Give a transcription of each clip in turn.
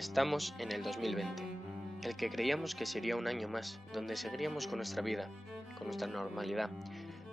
Estamos en el 2020, el que creíamos que sería un año más, donde seguiríamos con nuestra vida, con nuestra normalidad,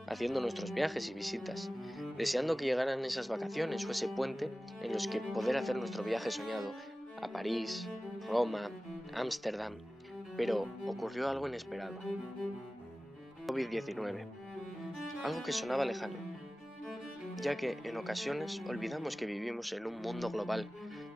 haciendo nuestros viajes y visitas, deseando que llegaran esas vacaciones o ese puente en los que poder hacer nuestro viaje soñado a París, Roma, Ámsterdam, pero ocurrió algo inesperado. COVID-19, algo que sonaba lejano, ya que en ocasiones olvidamos que vivimos en un mundo global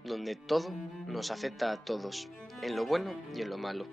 donde todo nos afecta a todos, en lo bueno y en lo malo.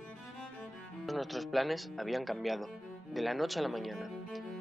Nuestros planes habían cambiado, de la noche a la mañana,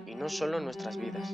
y no solo en nuestras vidas,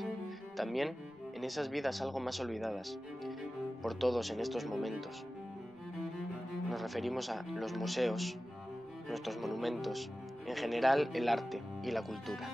también en esas vidas algo más olvidadas, por todos en estos momentos. Nos referimos a los museos, nuestros monumentos, en general el arte y la cultura.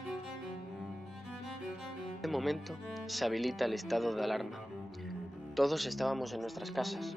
En este momento se habilita el estado de alarma. Todos estábamos en nuestras casas,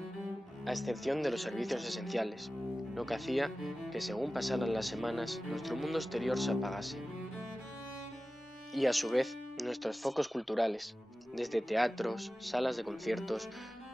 a excepción de los servicios esenciales, lo que hacía que según pasaran las semanas nuestro mundo exterior se apagase. Y a su vez nuestros focos culturales, desde teatros, salas de conciertos,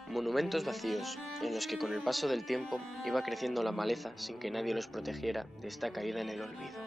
monumentos vacíos, en los que con el paso del tiempo iba creciendo la maleza sin que nadie los protegiera de esta caída en el olvido.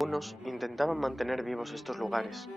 Algunos intentaban mantener vivos estos lugares,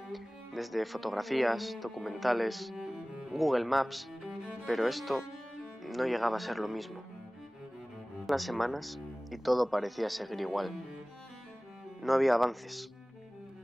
desde fotografías, documentales, Google Maps, pero esto no llegaba a ser lo mismo. Las semanas y todo parecía seguir igual. No había avances,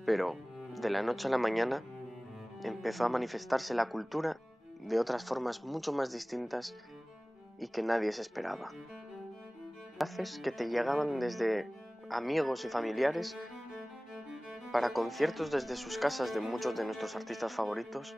pero de la noche a la mañana empezó a manifestarse la cultura de otras formas mucho más distintas y que nadie se esperaba. Enlaces que te llegaban desde amigos y familiares para conciertos desde sus casas de muchos de nuestros artistas favoritos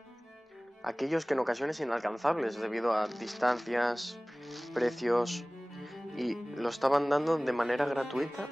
aquellos que en ocasiones inalcanzables debido a distancias, precios y lo estaban dando de manera gratuita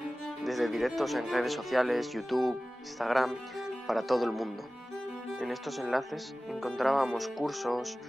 desde directos en redes sociales, YouTube, Instagram, para todo el mundo. En estos enlaces encontrábamos cursos,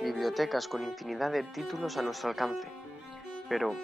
bibliotecas con infinidad de títulos a nuestro alcance, pero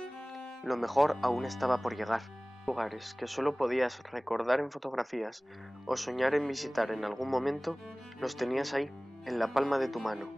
lo mejor aún estaba por llegar. Lugares que solo podías recordar en fotografías o soñar en visitar en algún momento, los tenías ahí en la palma de tu mano.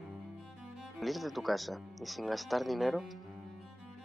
Salir de tu casa y sin gastar dinero,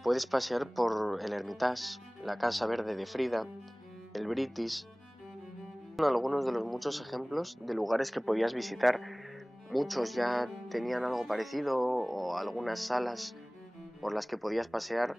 puedes pasear por el Hermitage, la Casa Verde de Frida, el British. Son algunos de los muchos ejemplos de lugares que podías visitar. Muchos ya tenían algo parecido o algunas salas por las que podías pasear,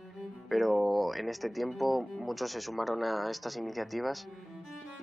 pero en este tiempo muchos se sumaron a estas iniciativas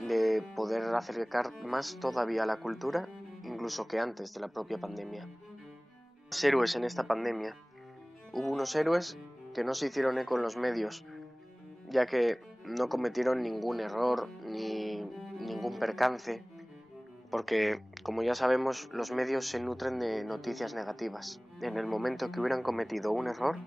de poder acercar más todavía la cultura incluso que antes de la propia pandemia. Los héroes en esta pandemia. Hubo unos héroes que no se hicieron eco en los medios, ya que no cometieron ningún error ni ningún percance, porque como ya sabemos los medios se nutren de noticias negativas. En el momento que hubieran cometido un error,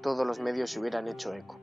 todos los medios se hubieran hecho eco.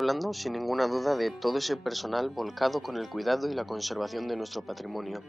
Hablando sin ninguna duda de todo ese personal volcado con el cuidado y la conservación de nuestro patrimonio,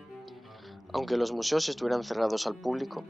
aunque los museos estuvieran cerrados al público,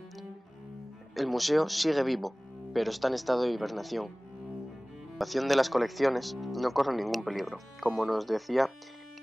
el museo sigue vivo, pero está en estado de hibernación. La situación de las colecciones no corre ningún peligro, como nos decía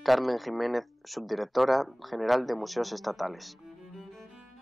Carmen Jiménez, subdirectora general de Museos Estatales.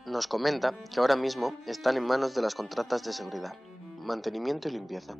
Nos comenta que ahora mismo están en manos de las contratas de seguridad, mantenimiento y limpieza,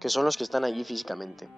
que son los que están allí físicamente,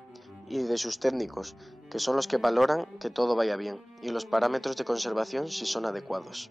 y de sus técnicos, que son los que valoran que todo vaya bien, y los parámetros de conservación si son adecuados.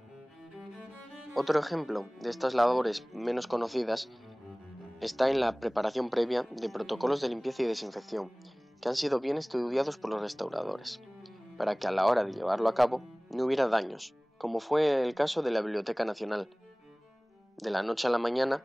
Otro ejemplo de estas labores menos conocidas está en la preparación previa de protocolos de limpieza y desinfección, que han sido bien estudiados por los restauradores, para que a la hora de llevarlo a cabo no hubiera daños, como fue el caso de la Biblioteca Nacional. De la noche a la mañana,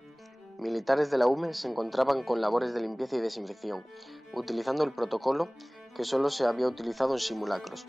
militares de la UME se encontraban con labores de limpieza y desinfección, utilizando el protocolo que solo se había utilizado en simulacros,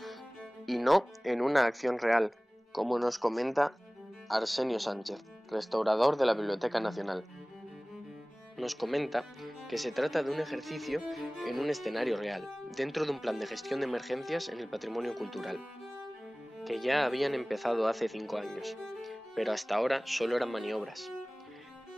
y no en una acción real, como nos comenta Arsenio Sánchez, restaurador de la Biblioteca Nacional. Nos comenta que se trata de un ejercicio en un escenario real, dentro de un plan de gestión de emergencias en el patrimonio cultural, que ya habían empezado hace cinco años, pero hasta ahora solo eran maniobras,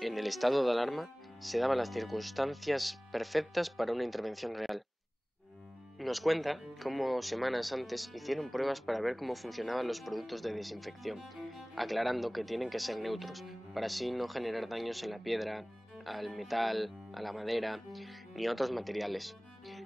en el estado de alarma se daban las circunstancias perfectas para una intervención real. Nos cuenta cómo semanas antes hicieron pruebas para ver cómo funcionaban los productos de desinfección, aclarando que tienen que ser neutros, para así no generar daños en la piedra, al metal, a la madera, ni a otros materiales.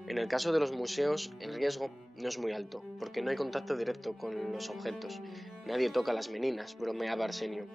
En el caso de los museos, el riesgo no es muy alto, porque no hay contacto directo con los objetos. Nadie toca las meninas, bromeaba Arsenio.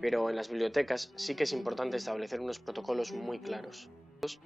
Pero en las bibliotecas sí que es importante establecer unos protocolos muy claros.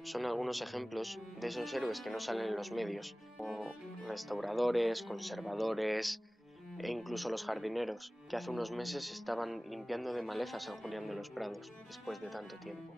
Son algunos ejemplos de esos héroes que no salen en los medios, restauradores, conservadores e incluso los jardineros, que hace unos meses estaban limpiando de maleza San Julián de los Prados después de tanto tiempo.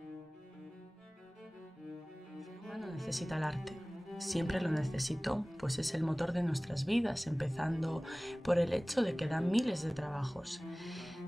El humano necesita el arte, siempre lo necesitó, pues es el motor de nuestras vidas, empezando por el hecho de que da miles de trabajos,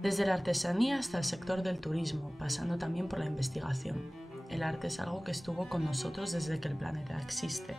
desde la artesanía hasta el sector del turismo, pasando también por la investigación. El arte es algo que estuvo con nosotros desde que el planeta existe,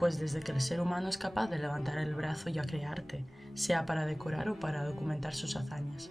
pues desde que el ser humano es capaz de levantar el brazo y a crearte, sea para decorar o para documentar sus hazañas.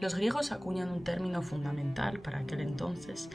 Los griegos acuñan un término fundamental para aquel entonces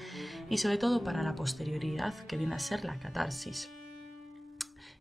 y sobre todo para la posterioridad que viene a ser la catarsis,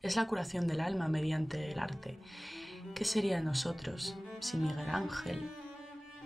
es la curación del alma mediante el arte. ¿Qué sería nosotros sin Miguel Ángel,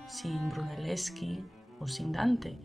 sin Brunelleschi o sin Dante?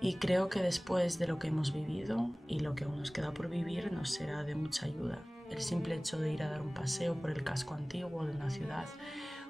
Y creo que después de lo que hemos vivido y lo que aún nos queda por vivir nos será de mucha ayuda. El simple hecho de ir a dar un paseo por el casco antiguo de una ciudad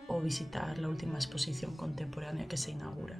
o visitar la última exposición contemporánea que se inaugura.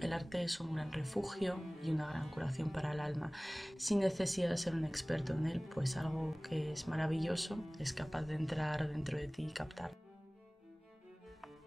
El arte es un gran refugio y una gran curación para el alma. Sin necesidad de ser un experto en él, pues algo que es maravilloso es capaz de entrar dentro de ti y captar.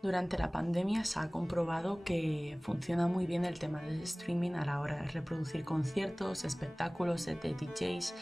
Durante la pandemia se ha comprobado que funciona muy bien el tema del streaming a la hora de reproducir conciertos, espectáculos de DJs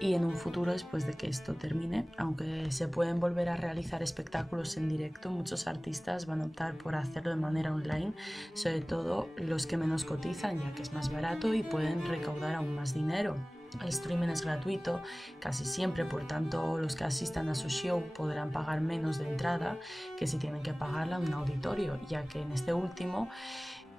y en un futuro después de que esto termine, aunque se pueden volver a realizar espectáculos en directo, muchos artistas van a optar por hacerlo de manera online, sobre todo los que menos cotizan ya que es más barato y pueden recaudar aún más dinero. El streaming es gratuito casi siempre, por tanto los que asistan a su show podrán pagar menos de entrada que si tienen que pagarla en un auditorio, ya que en este último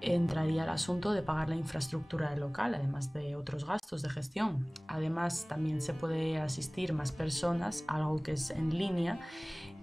entraría el asunto de pagar la infraestructura del local, además de otros gastos de gestión. Además, también se puede asistir más personas, algo que es en línea,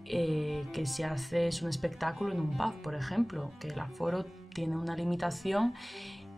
eh, que si haces un espectáculo en un pub, por ejemplo, que el aforo tiene una limitación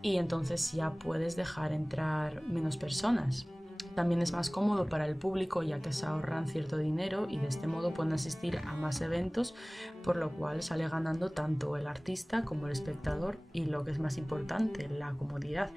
y entonces ya puedes dejar entrar menos personas. También es más cómodo para el público ya que se ahorran cierto dinero y de este modo pueden asistir a más eventos, por lo cual sale ganando tanto el artista como el espectador y lo que es más importante, la comodidad,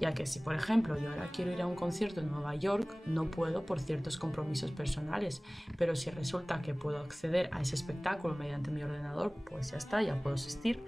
ya que si por ejemplo yo ahora quiero ir a un concierto en Nueva York, no puedo por ciertos compromisos personales, pero si resulta que puedo acceder a ese espectáculo mediante mi ordenador, pues ya está, ya puedo asistir.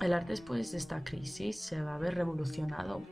El arte después de esta crisis se va a ver revolucionado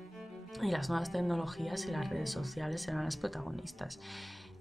y las nuevas tecnologías y las redes sociales serán las protagonistas,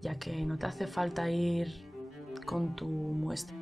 ya que no te hace falta ir con tu muestra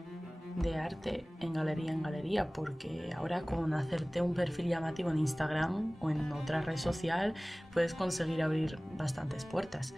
de arte en galería en galería, porque ahora con hacerte un perfil llamativo en Instagram o en otra red social puedes conseguir abrir bastantes puertas.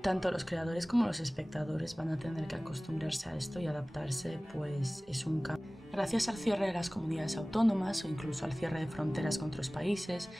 Tanto los creadores como los espectadores van a tener que acostumbrarse a esto y adaptarse, pues es un cambio. Gracias al cierre de las comunidades autónomas o incluso al cierre de fronteras con otros países,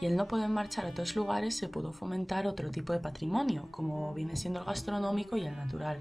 y el no poder marchar a otros lugares se pudo fomentar otro tipo de patrimonio, como viene siendo el gastronómico y el natural,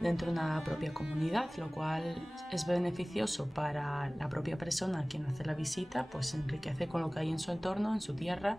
dentro de una propia comunidad, lo cual es beneficioso para la propia persona a quien hace la visita, pues enriquece con lo que hay en su entorno, en su tierra,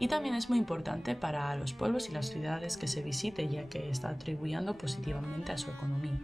y también es muy importante para los pueblos y las ciudades que se visite, ya que está atribuyendo positivamente a su economía.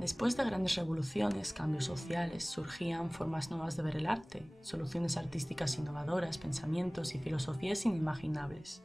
Después de grandes revoluciones, cambios sociales, surgían formas nuevas de ver el arte, soluciones artísticas innovadoras, pensamientos y filosofías inimaginables.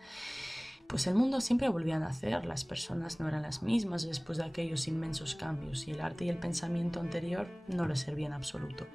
Pues el mundo siempre volvía a nacer, las personas no eran las mismas después de aquellos inmensos cambios y el arte y el pensamiento anterior no les servían en absoluto.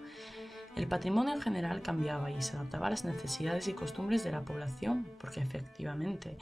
El patrimonio en general cambiaba y se adaptaba a las necesidades y costumbres de la población, porque efectivamente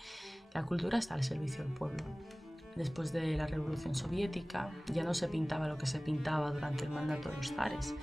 la cultura está al servicio del pueblo. Después de la Revolución Soviética ya no se pintaba lo que se pintaba durante el mandato de los zares.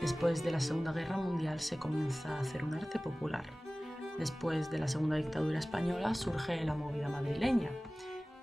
Después de la Segunda Guerra Mundial se comienza a hacer un arte popular. Después de la Segunda Dictadura Española surge la movida madrileña.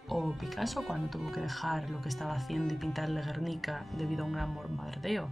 O Picasso cuando tuvo que dejar lo que estaba haciendo y pintarle Guernica debido a un gran bombardeo.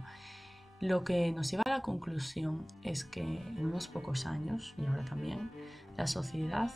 Lo que nos lleva a la conclusión es que en unos pocos años, y ahora también, la sociedad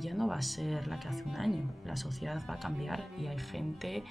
ya no va a ser la que hace un año, la sociedad va a cambiar y hay gente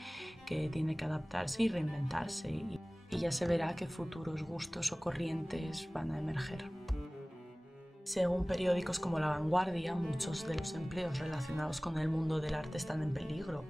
que tiene que adaptarse y reinventarse y, ya se verá qué futuros gustos o corrientes van a emerger. Según periódicos como La Vanguardia, muchos de los empleos relacionados con el mundo del arte están en peligro.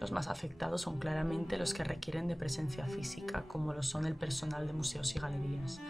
Los más afectados son claramente los que requieren de presencia física, como lo son el personal de museos y galerías.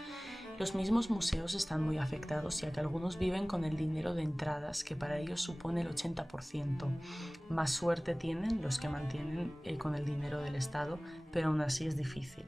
Los mismos museos están muy afectados ya que algunos viven con el dinero de entradas, que para ellos supone el 80%. Más suerte tienen los que mantienen eh, con el dinero del Estado, pero aún así es difícil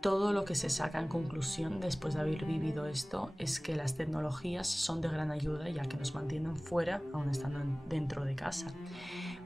todo lo que se saca en conclusión después de haber vivido esto es que las tecnologías son de gran ayuda ya que nos mantienen fuera aún estando dentro de casa.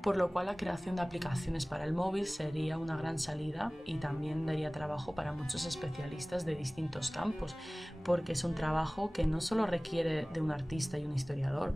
Por lo cual la creación de aplicaciones para el móvil sería una gran salida y también daría trabajo para muchos especialistas de distintos campos, porque es un trabajo que no solo requiere de un artista y un historiador,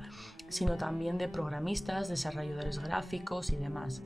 sino también de programistas, desarrolladores gráficos y demás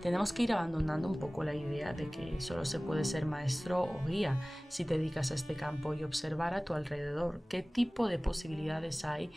tenemos que ir abandonando un poco la idea de que solo se puede ser maestro o guía si te dedicas a este campo y observar a tu alrededor qué tipo de posibilidades hay,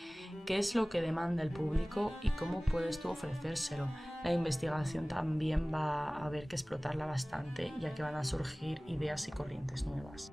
qué es lo que demanda el público y cómo puedes tú ofrecérselo. La investigación también va a haber que explotarla bastante ya que van a surgir ideas y corrientes nuevas.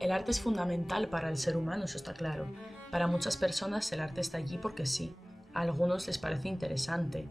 El arte es fundamental para el ser humano, eso está claro. Para muchas personas el arte está allí porque sí, a algunos les parece interesante,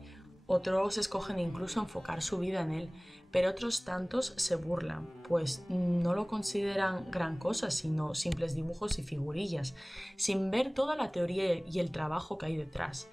otros escogen incluso enfocar su vida en él, pero otros tantos se burlan, pues no lo consideran gran cosa, sino simples dibujos y figurillas, sin ver toda la teoría y el trabajo que hay detrás.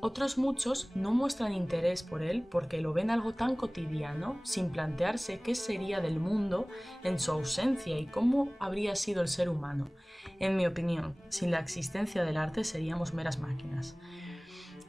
Otros muchos no muestran interés por él porque lo ven algo tan cotidiano, sin plantearse qué sería del mundo en su ausencia y cómo habría sido el ser humano. En mi opinión, sin la existencia del arte seríamos meras máquinas.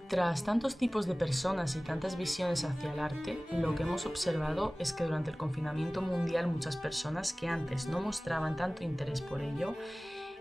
Tras tantos tipos de personas y tantas visiones hacia el arte, lo que hemos observado es que durante el confinamiento mundial muchas personas que antes no mostraban tanto interés por ello,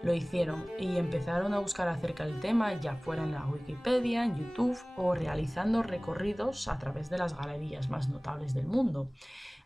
lo hicieron y empezaron a buscar acerca del tema, ya fuera en la Wikipedia, en YouTube o realizando recorridos a través de las galerías más notables del mundo,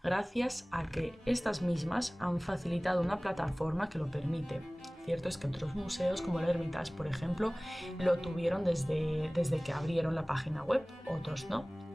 gracias a que estas mismas han facilitado una plataforma que lo permite cierto es que otros museos, como el Hermitage, por ejemplo, lo tuvieron desde, desde que abrieron la página web, otros no.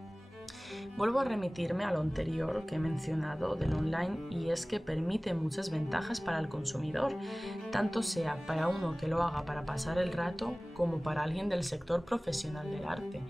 Vuelvo a remitirme a lo anterior que he mencionado del online y es que permite muchas ventajas para el consumidor, tanto sea para uno que lo haga para pasar el rato como para alguien del sector profesional del arte.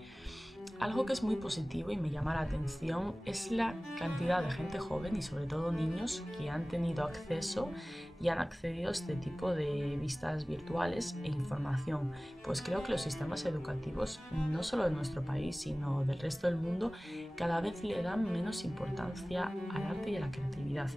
Algo que es muy positivo y me llama la atención es la cantidad de gente joven y sobre todo niños que han tenido acceso y han accedido a este tipo de vistas virtuales e información. Pues creo que los sistemas educativos, no solo de nuestro país, sino del resto del mundo, cada vez le dan menos importancia al arte y a la creatividad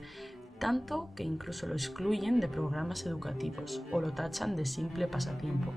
tanto que incluso lo excluyen de programas educativos o lo tachan de simple pasatiempo.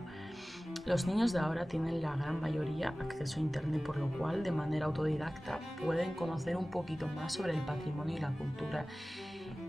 Los niños de ahora tienen la gran mayoría acceso a Internet, por lo cual de manera autodidacta pueden conocer un poquito más sobre el patrimonio y la cultura,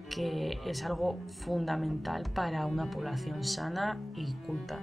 que es algo fundamental para una población sana y culta.